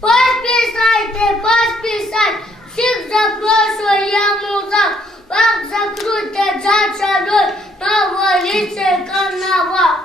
Поспішайте, поспішайте, всіх запрошуємо завтра. Вам закрутять за чарою на вулиці карнавал.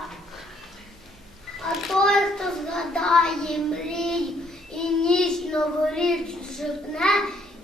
А той, хто згадає мрію і ніч новоріч житне,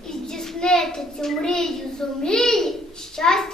і здійснити цю мрію зуміє, щастя.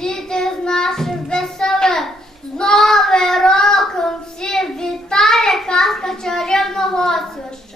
діти з наших веселих. З Новим роком всіх вітає казка чарівного свяща.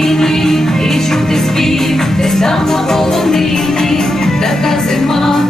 України і чути спів десь там на полонині, така зима.